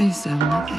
I used to have nothing.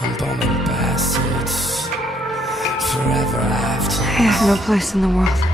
I'm bombing bastards forever after. I have no place in the world.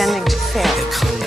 Standing to fail.